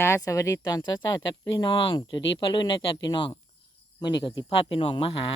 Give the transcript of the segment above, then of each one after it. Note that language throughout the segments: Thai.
จ้าสวัสดีตอนเช้าๆจ้าพี่น้องจุดีพ่อลุยนะจ้าพี่น้องมื่อนี้ก็สิพาพี่น้องมาหา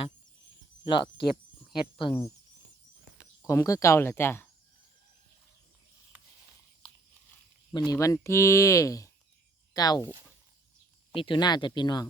เลาะเก็บเห็ดผึ่งขมคือเก่าแหละจ้ามื่อนี้วันที่เก้ามิถุนาจ้าพี่น้อง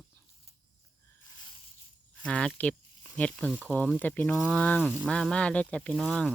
หาเก็บเห็ดผึ่งขมจ้าพี่น้อง มามาแล้วจ้าพี่น้อง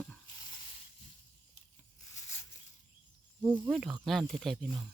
โอ้ยดอกงามแท้ๆพี่น้อง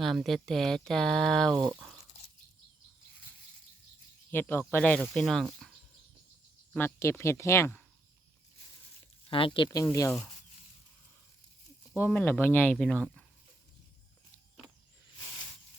งามแต่แต่เจ้า เห็ดออกไปได้หรอกพี่น้องมาเก็บเห็ดแห้ง หาเก็บอย่างเดียวโอ้มันละบ่ใหญ่พี่น้อง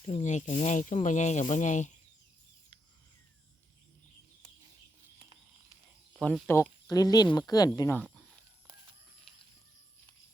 ตัวใหญ่กับใหญ่ชุ่มบ่ใหญ่กับบ่ใหญ่ฝนตกลิ่นลิ่นๆมาเกื่อนพี่น้อง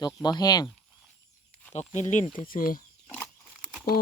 ตกบ่แห้ง ตกลิ่นลิ่นๆซื่อ โอ้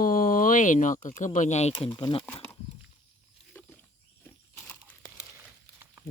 ยเนาะก็คือบ่ใหญ่ขึ้นปะเนาะ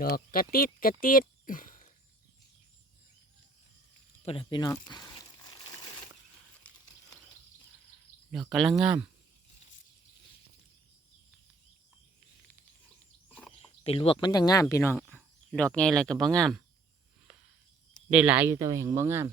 ดอกกระติดกระติดปะพี่น้องดอกกำลังงาม ไปลวกมันจะงามพี่น้อง ดอกไงอะไรก็บ่งาม ได้หลายอยู่แต่ว่าแห่งบ่งาม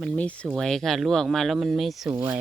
มันไม่สวยค่ะลวกมาแล้วมันไม่สวย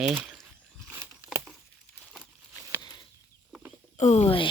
เอ้ย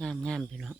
งามงามไปเนาะ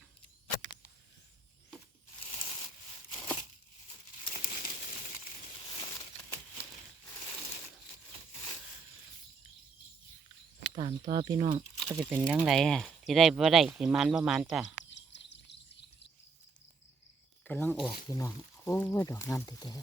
ตามตัวพี่น้องก็จะเป็นยังไงอะที่ได้บ่ได้ที่มันประมาณจ้ะ กำลังออกพี่น้อง โอ้ดอกงามแท้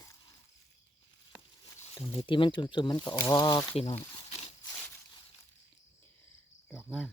ๆตรงนี้ที่มันจุ่มๆมันก็ออกพี่น้อง ดอกงาม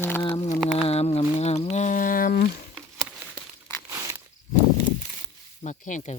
งาม งามงามงามงามงามมาแข่งกับ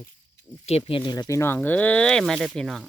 เก็บเห็ดนี่แหละพี่น้องเอ้ย มาเด้อพี่น้อง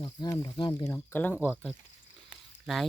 ดอกงามดอกงามพี่น้องกำลังออกกันหลาย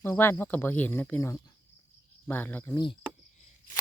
เมื่อวานเขาก็บ่เห็นนะพี่น้องบาทแล้วก็มี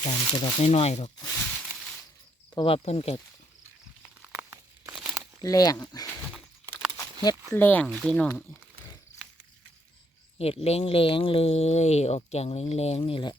ตามจะดอกน้อยๆดอก เพราะว่าเพิ่นเก็บแรงเฮ็ดแรงพี่น้อง เห็ดแรงๆเลย ออกอย่างแรงๆนี่แหละ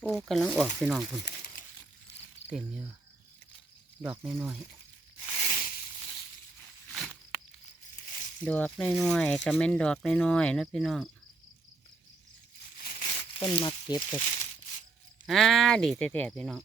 โอ้กำลังออกพี่น้องคุณเต็มเยอะดอกน้อยๆดอกน้อยๆก็แม่นดอกน้อยๆนะพี่น้อง ต้นมาเก็บไปอ่าดีแท้ๆพี่น้อง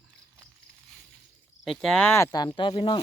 ไปจ้า ตามต่อพี่น้อง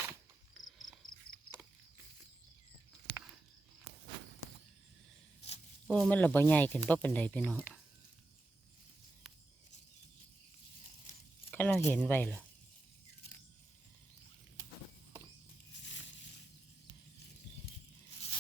โอ้มันระเบใหญ่ขึ้นเพราะเป็นไดพี่น้องข้าเราเห็นไว้เหรอ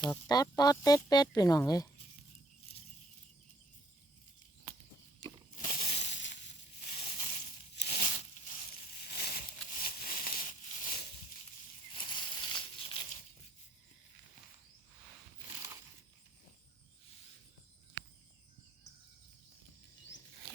ดอกตอดตอดเต็ดเป็ดพี่น้องเลย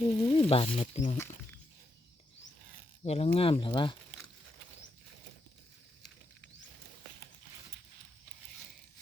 อ้ยบานหมดพี่น้องกำลังงามเหรอวะ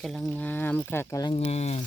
กำลังงามค่ะกำลังงาม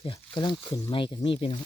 เดี๋ยวกำลังขึ้นไม้กับมีพี่น้อง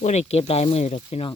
ว่าได้เก็บลายมือดอกพี่น้อง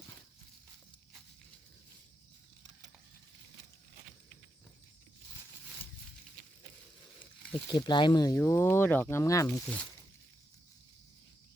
เก็บลายมืออยู่ดอกงามๆสิ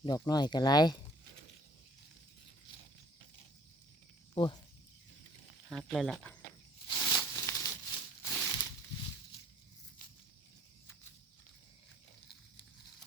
ดอกน้อยก็ไรโอ้หักเลยล่ะ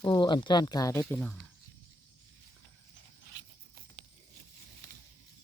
อ้อันซ่อนขาได้พี่น้อง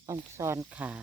อันซ่อนขา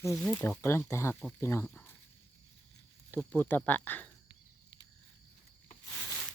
เฮ้ยดอกกำลังแต่หักพี่น้องตุปูตะปะ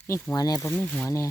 มีหัวแน่บ่มีหัวแน่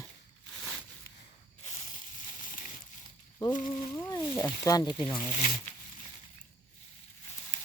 โอ้ยอันจ้อนได้พี่น้องเลย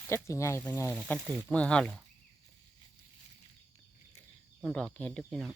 จักสิใหญ่บ่ใหญ่หรอกกันถือมือเฮาเหรอต้องดอกเห็ดด้วยพี่น้อง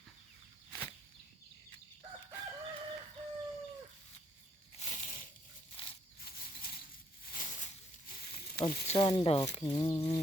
อันจ้อนดอกเห็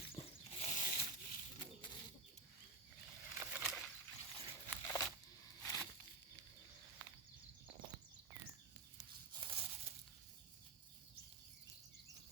ด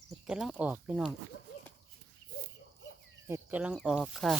เห็ดกำลังออกพี่น้อง เห็ดกำลังออกค่ะ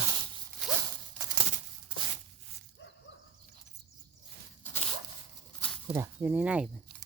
พูดอะอยู่ในในมัน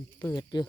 เป็นเปิดอยู่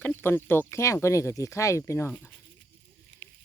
ขั้นฝนตกแห้งก็นี่ก็สิไข่พี่น้อง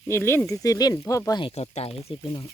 นี่ลิ้นซื้อเลิ้นพ่อพ่อให้เขาไตสิพี่น้อง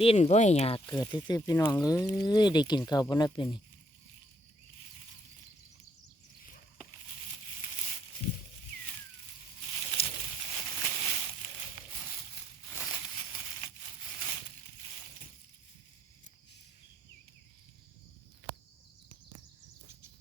ดิ้นพ่อให้ยาเกิดซื้อพี่น้องเอ้ยได้กินข้าวบ่เนาะพี่นี่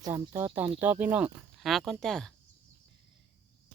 ตามต่อตามต่อพี่น้อง หาก่อนจ้า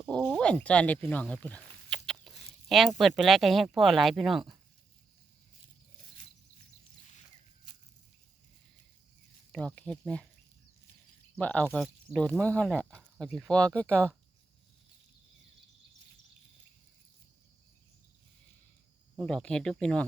โอ้ยอันจอนได้พี่น้องเลยพุ่นน่ะแห้งเปิดไปแล้วก็แห้งพ่อหลายพี่น้องดอกเห็ดไหมบ่เอาก็โดดมือเขาแหละก็สิฟอคือเก่าดอกเห็ดดูพี่น้อง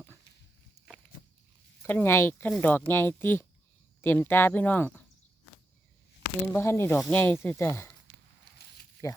ขั้นใหญ่ขั้นดอกใหญ่ที่เต็มตาพี่น้อง นี่บ่ทันได้ดอกใหญ่ซื้อจ้ะเปีย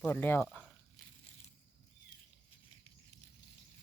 ปวดแล้ว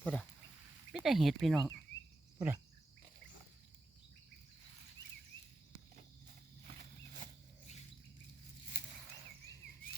ปวดอะไม่ได้เห็ดพี่น้องปวดอะ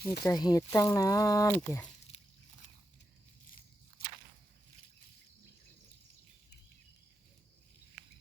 มีแต่เห็ดตั้งนานเจ้ะ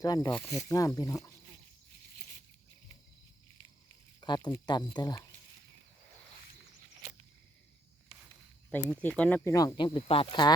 จ้วนดอกเห็ดงามพี่น้องขา ตันๆแต่ละไปจริงๆก่อนนะพี่น้องยังไปปาดขา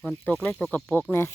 ฝนตกเลยตกกระปกเนี่ย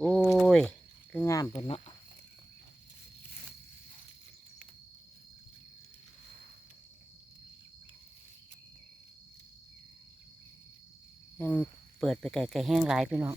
โอ้ย คืองามปุ่นเนาะ ยังเปิดไปไก่ไก่แห้งหลายพี่น้อง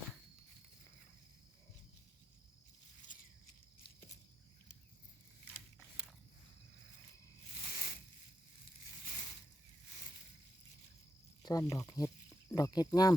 ซ่อนดอกเห็ด ดอกเห็ดงาม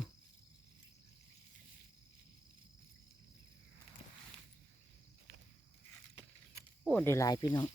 โอ้ได้หลายพี่น้อง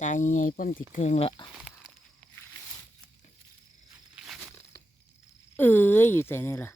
ตายยังไงเพิ่มติดเครื่องละ อ้ยอยู่ใจนี่ล่ะ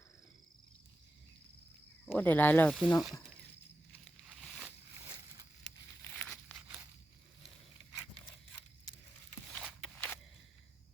โอ้ได้หลายแล้วพี่น้อง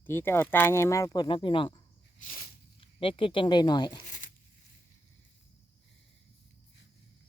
ตีแต่เอาตายไงมาปวดนะพี่น้องได้คือจังได้หน่อย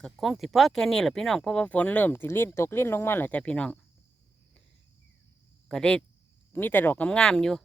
ก็คงสิพอแค่นี้แหละพี่น้องเพราะว่าฝนเริ่มสิลิ้นตกลิ้นลงมาแล้วจ้ะพี่น้อง ก็ได้มีแต่ดอกงามๆอยู่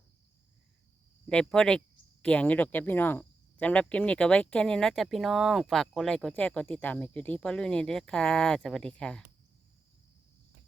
ได้พอได้ เกี่ยงอยู่ดอกจ้ะพี่น้องสำหรับคลิปนี้ก็ไว้แค่นี้นะจ้ะพี่น้อง ฝากกดไลค์กดแชร์กดติดตามให้จุดีพ่อลุยนี่ด้วยค่ะ สวัสดีค่ะ